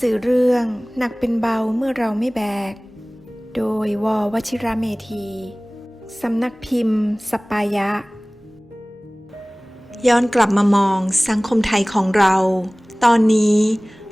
สือเรื่องหนักเป็นเบาเมื่อเราไม่แบก โดยววชิระเมธี สำนักพิมพ์ สปายะ ย้อนกลับมามองสังคมไทยของเรา ตอนนี้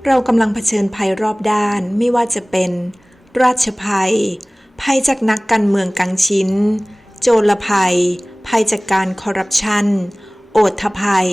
เรากำลังเผชิญภัยรอบด้านไม่ว่าจะเป็น ราชภัย ภัยจากนักการเมืองกังชิ้น โจรภัย ภัยจากการคอร์รัปชัน โอทภัย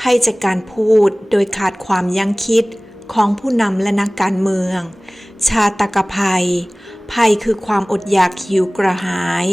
ภัยจากการพูดโดยขาดความยั้งคิด ของผู้นำและนักการเมือง ชาตกภัย ภัยคือความอดอยากหิวกระหาย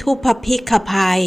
ทุพพิกภัย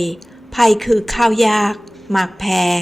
ภัยคือข้าวยาก หมากแพง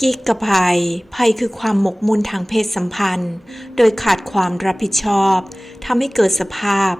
กิกภัย ภัยคือความหมกมุ่นทางเพศสัมพันธ์ โดยขาดความรับผิดชอบทำให้เกิดสภาพ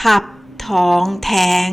ทับ ท้อง แท้ง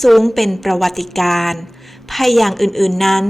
สูงเป็นประวัติการภัยอย่างอื่นๆนั้น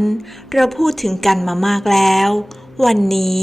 เราพูดถึงกันมามากแล้ว วันนี้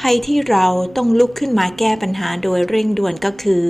ภัยที่เราต้องลุกขึ้นมาแก้ปัญหาโดยเร่งด่วนก็คือ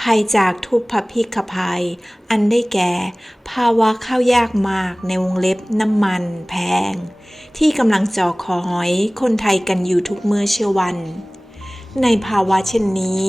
ภัยจากทุพพพิกภัย อันได้แก่ ภาวะข้าวยากมากในวงเล็บน้ำมันแพง ที่กำลังจ่อคอหอยคนไทยกันอยู่ทุกเมื่อเชื่อวัน ในภาวะเช่นนี้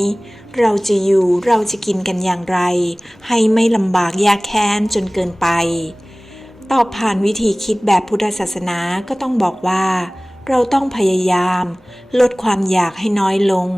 เราจะอยู่เราจะกินกันอย่างไร ให้ไม่ลำบากยากแค้นจนเกินไป ตอบผ่านวิธีคิดแบบพุทธศาสนาก็ต้องบอกว่า เราต้องพยายาม ลดความอยากให้น้อยลง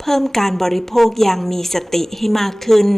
เพิ่มการบริโภคอย่างมีสติให้มากขึ้น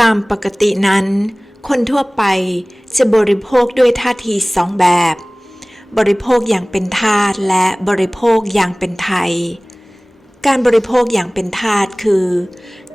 ตามปกตินั้น คนทั่วไปจะบริโภคด้วยท่าทีสองแบบ บริโภคอย่างเป็นทาสและบริโภคอย่างเป็นไทย การบริโภคอย่างเป็นทาสคือ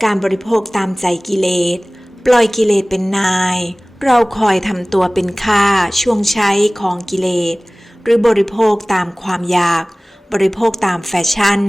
การบริโภคตามใจกิเลส ปล่อยกิเลสเป็นนาย เราคอยทำตัวเป็นข้าช่วงใช้ของกิเลส หรือบริโภคตามความอยาก บริโภคตามแฟชั่น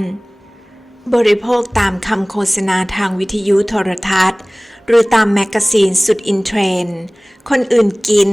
บริโภคตามคำโฆษณาทางวิทยุโทรทัศน์ หรือตามแมกกาซีนสุดอินเทรนด์คนอื่นกิน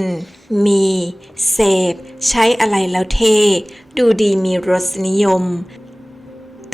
มี เสพ ใช้อะไรแล้วเท่ ดูดีมีรสนิยม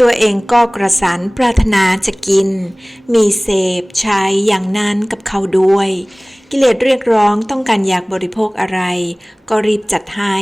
ตัวเองก็กระสานปรารถนาจะกิน มีเสพใช้อย่างนั้นกับเขาด้วย กิเลสเรียกร้องต้องการอยากบริโภคอะไร ก็รีบจัดให้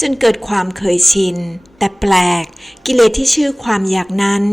จนเกิดความเคยชิน แต่แปลก กิเลสที่ชื่อความอยากนั้น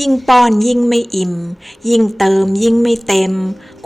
ยิ่งป้อนยิ่งไม่อิ่ม ยิ่งเติมยิ่งไม่เต็ม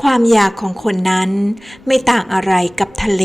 ความอยากของคนนั้น ไม่ต่างอะไรกับทะเล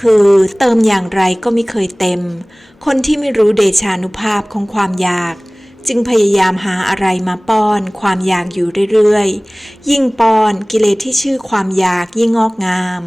คือเติมอย่างไรก็ไม่เคยเต็ม คนที่ไม่รู้เดชานุภาพของความอยาก จึงพยายามหาอะไรมาป้อน ความอยากอยู่เรื่อยๆ ยิ่งป้อนกิเลสที่ชื่อความอยากยิ่งงอกงาม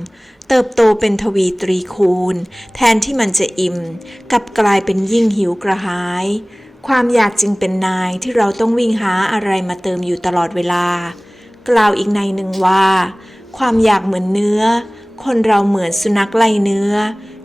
เติบโตเป็นทวีตรีคูณ แทนที่มันจะอิ่มกลับกลายเป็นยิ่งหิวกระหาย ความอยากจึงเป็นนายที่เราต้องวิ่งหาอะไรมาเติมอยู่ตลอดเวลา กล่าวอีกในหนึ่งว่า ความอยากเหมือนเนื้อ คนเราเหมือนสุนัขไล่เนื้อ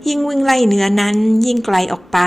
ยิ่งวิ่งไล่เนื้อนั้นยิ่งไกลออกไป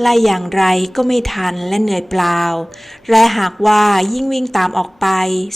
ไล่อย่างไรก็ไม่ทันและเหนื่อยเปล่า และหากว่ายิ่งวิ่งตามออกไป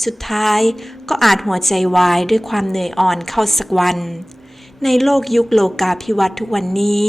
สุดท้ายก็อาจหัวใจวายด้วยความเหนื่อยอ่อนเข้าสักวัน ในโลกยุคโลกาภิวัตน์ทุกวันนี้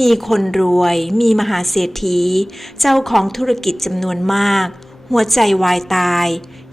มีคนรวย มีมหาเศรษฐี เจ้าของธุรกิจจำนวนมาก หัวใจวายตาย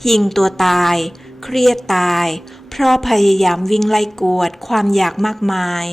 ยิงตัวตาย เครียดตาย เพราะพยายามวิ่งไล่กวดความอยากมากมาย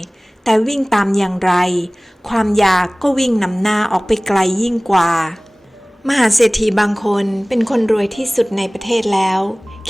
แต่วิ่งตามอย่างไร ความอยากก็วิ่งนำหน้าออกไปไกลยิ่งกว่า มหาเศรษฐีบางคนเป็นคนรวยที่สุดในประเทศแล้ว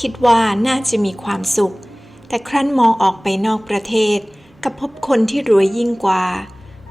คิดว่าน่าจะมีความสุข แต่ครั้นมองออกไปนอกประเทศกับพบคนที่รวยยิ่งกว่า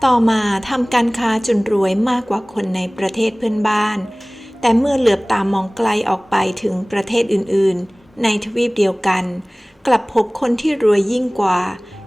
ต่อมาทำการค้าจนรวยมากกว่าคนในประเทศเพื่อนบ้าน แต่เมื่อเหลือบตามองไกลออกไปถึงประเทศอื่น ๆ ในทวีปเดียวกัน กลับพบคนที่รวยยิ่งกว่า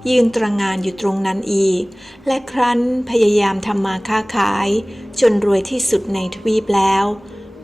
ยืนตระงานอยู่ตรงนั้นอีก และครั้นพยายามทำมาค้าขาย จนรวยที่สุดในทวีปแล้ว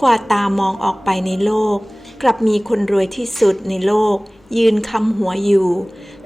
กว่าตามองออกไปในโลก กลับมีคนรวยที่สุดในโลก ยืนคำหัวอยู่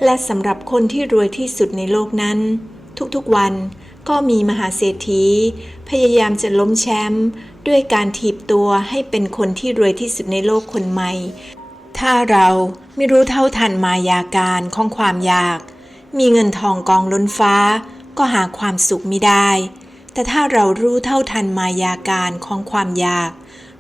และสำหรับคนที่รวยที่สุดในโลกนั้น ทุกๆวันก็มีมหาเศรษฐี พยายามจะล้มแชมป์ด้วยการถีบตัวให้เป็นคนที่รวยที่สุดในโลกคนใหม่ ถ้าเราไม่รู้เท่าทันมายาการของความอยาก มีเงินทองกองล้นฟ้า ก็หาความสุขไม่ได้ แต่ถ้าเรารู้เท่าทันมายาการของความอยาก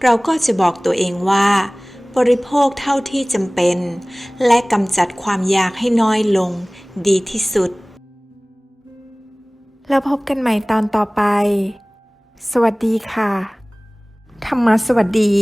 เราก็จะบอกตัวเองว่า บริโภคเท่าที่จำเป็น และกำจัดความอยากให้น้อยลง ดีที่สุด แล้วพบกันใหม่ตอนต่อไป สวัสดีค่ะธรรมสวัสดี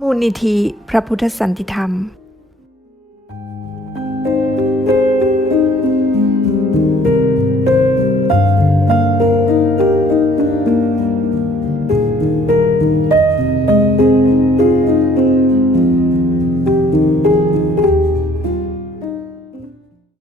มูลนิธิ พระพุทธสันติธรรม